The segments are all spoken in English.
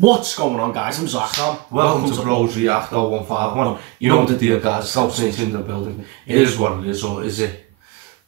What's going on, guys? I'm Zach. Sam, welcome, to Bros React 0151. You know the deal, guys. Nation in the building. It is what it is, or is it?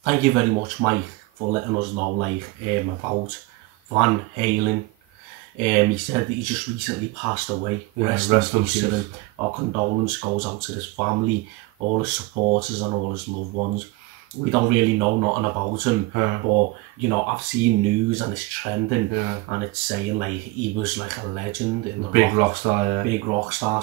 Thank you very much, Mike, for letting us know, like, um, about Van Halen. Um, he said that he just recently passed away. Yeah, rest, rest in peace. to peace. him. Our condolence goes out to his family, all his supporters and all his loved ones. We don't really know nothing about him, Yeah. but you know, I've seen news and it's trending, Yeah. and it's saying like he was like a legend in the Big rock rock star, yeah. big rock star.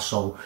So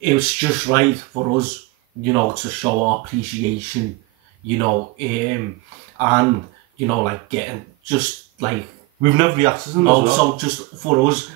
it was just right for us, you know, to show our appreciation, you know, um, and you know, like getting just like We've never reacted to them no, well. so just for us,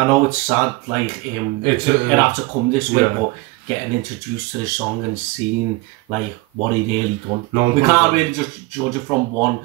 I know it's sad, like um, It's, it, uh, have to come this way, yeah. but getting introduced to the song and seeing like what he really done. No we can't really just judge it from one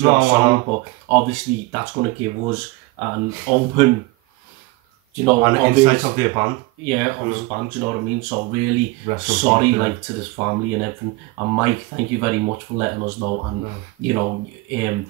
No, song, know. but obviously that's going to give us an open. You know, And of insights of their band. yeah, on his band, do you know what I mean? So really Rest sorry peace, yeah. like to this family and everything. And Mike, thank you very much for letting us know and you know, um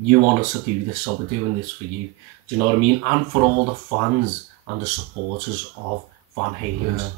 you want us to do this, so we're doing this for you. Do you know what I mean? And for all the fans and the supporters of Van Halen. Yeah.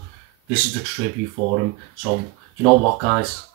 This is the tribute for him. So you know what guys?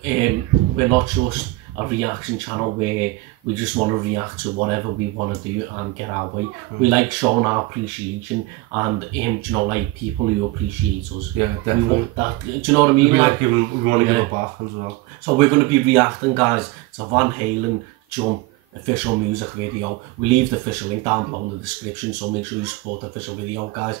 Um, we're not just a reaction channel where we just want to react to whatever we want to do and get our way. We like showing our appreciation and um, you know like people who appreciate us. Yeah, definitely. We want that. Do you know what I mean? We, Like, like giving, we want to give it back as well. so we're going to be reacting, guys, to Van Halen Jump official music video. We leave the official link down below in the description, so make sure you support the official video, guys.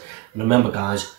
And remember, guys,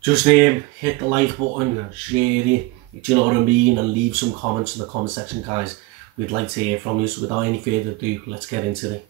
just um, hit the like button, share it, do you know what I mean, and leave some comments in the comment section, guys. We'd like to hear from you. So without any further ado, let's get into it.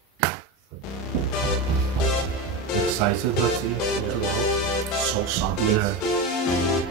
Excited, see. So sad. Yeah.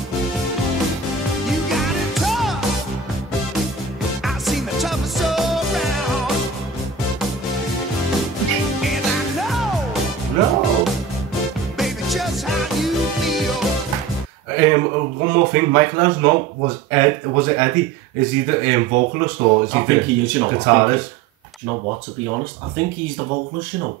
Um, one more thing, Michael has no, was Ed, was it Eddie? Is he the um, vocalist or is he I think the he is, you know. Guitarist? Do you know what, to be honest? I think he's the vocalist, you know.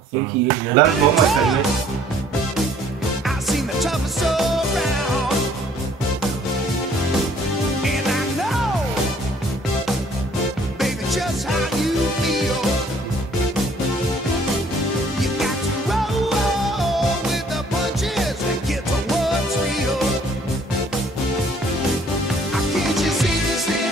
I think he is, yeah. Let him go, my friend,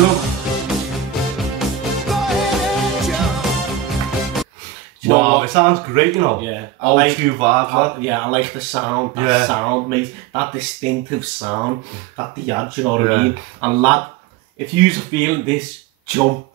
jump. jump. Go ahead and jump. Do you Wow, it sounds great, you know. Yeah, I Old like- school vibes, I- that. yeah, I like the sound, that Yeah. sound, mate. That distinctive sound that the had, do you know what Yeah. I mean? And lad, if you're feeling this, jump,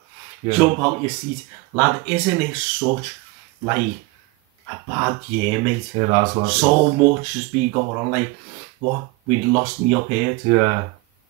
Yeah. jump out your seat. Lad, isn't it such, like, a bad year, mate? It has, lad. So much has been going on, like, what? We lost Neil Peart, do Yeah.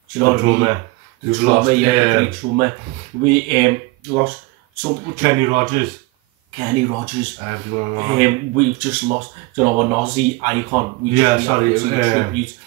you know The what I mean? We've lost, yeah, yeah. great drummer. We um, lost some, Kenny Rogers. Kenny Rogers. Everyone. Um, we've just lost, you know, an Aussie icon. We Yeah, sorry, to uh, tribute.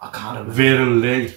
I can't remember. Viren Lee.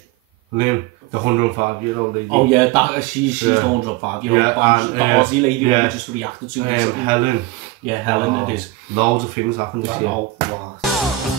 Lynn, the 105 year old lady. Oh yeah, that she's she's Yeah. the 105 year old Yeah, and, the uh, Aussie lady yeah. we just reacted to. Um. Helen. yeah, Helen Oh, it is. Loads of things happened this year. Oh, wow.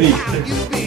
Me.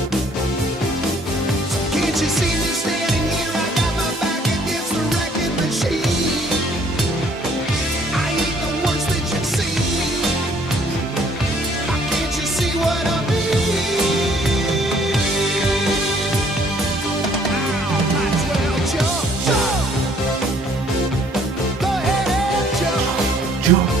주십시오.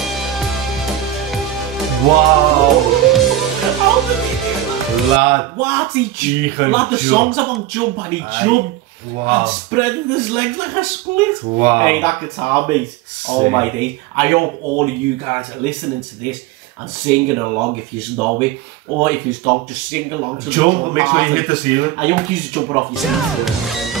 Lad. What? He He j- can Lad, the jump. song's about jump and he Aye. jumped Wow. and spreading his legs like a split. Wow. Hey, that guitar, mate. Oh my days. I hope all of you guys are listening to this and singing along if you know it. Or if you don't, just sing along to the Jump, jump make sure you hit the ceiling. I hope you're jumping off your seat.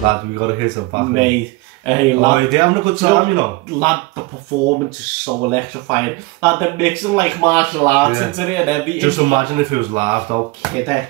Lad, we gotta hit it back. Mate, hey Oh, lad, they're having a good time, you know. lad, the performance is so electrifying. Lad, they're mixing like martial arts Yeah. into it and everything. Just imagine if it was live though. Kid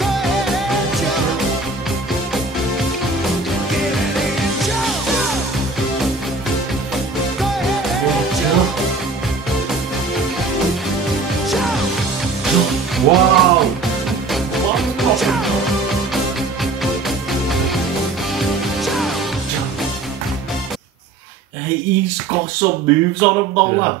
he's got some moves on him though, Yeah. lad.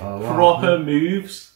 Oh, wow. Proper moves.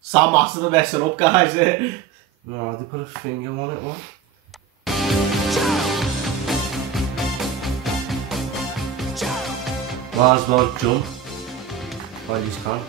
Sam Master to messing up, guys. eh? No, they put a finger on it, what? Might as well jump. While you can.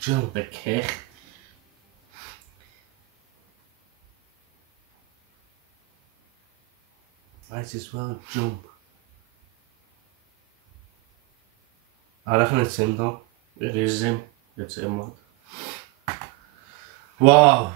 Jump. The kick. Might as well jump. I reckon it's him though. It is him. It's him, lad. Wow.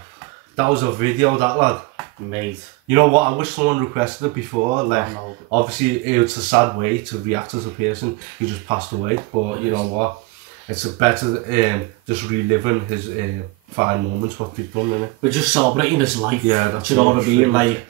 That was a video, that lad. Mate. You know what? I wish someone requested it before. Like, I know. obviously, it's a sad way to react as a person who just passed away. But you know what? It's a better um, just reliving his uh, fine moments, what they've done, innit? We're just celebrating his life. Yeah, that's you know what I mean? Like,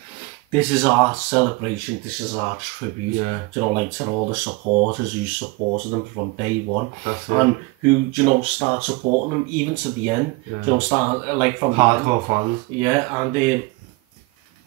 this is our celebration. This is our tribute. Yeah. You know, like to all the supporters who supported them from day one, That's it. and who do you know start supporting them even to the end. Do you know, start uh, like from. Hardcore fans. Yeah, and um,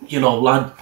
you know, lad,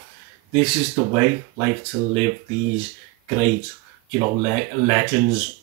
this is the way, like, to live these great, you know, le- legends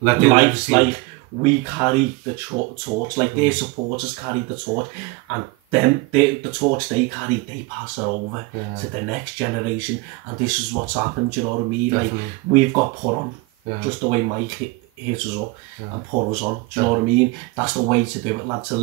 Let lives. Like, we carry the torch, like their supporters carry the torch, and them, they, the torch they carry, they pass it over to the next generation, and this is what's happened. You know what I mean? Like, we've got put on, Yeah. just the way Mike hit, hit us up and put us on. Do you know what I mean? That's the way to do it, lad. To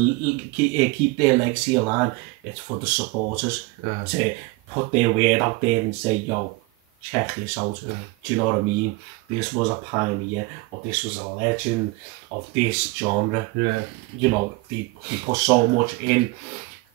keep, uh, keep their legacy alive. It's for the supporters Yeah. to put their word out there and say, yo, check this out. Do you know what I mean? This was a pioneer, or this was a legend of this genre. Yeah. You know, they, they put so much in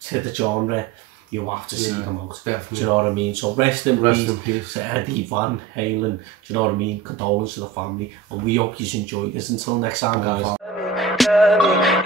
to the genre. You have to see Yeah, them out. definitely. Do you know what I mean? So rest in Rest peace, in peace. to Eddie Van Halen. Do you know what I mean? Condolence to the family, and we hope you enjoyed this. Until next time, guys.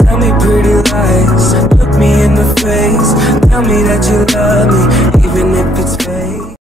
Tell me pretty lies, look me in the face. Tell me that you love me, even if it's